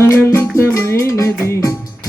అనంతమైనది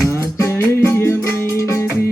ఆశ్చర్యమైనది.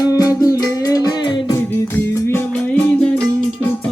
అవధులేనిది దివ్యమైన నీ కృప.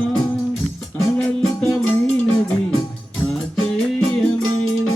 అనంతమైనది ఆశ్చర్యమైన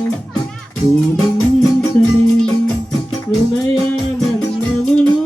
పూరించలేని హృదయానందమును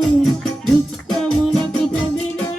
దుఃఖములకు ప్రతిగా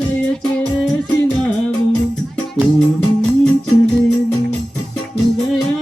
దయచేసినావు పూరించలేని హృదయా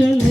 चले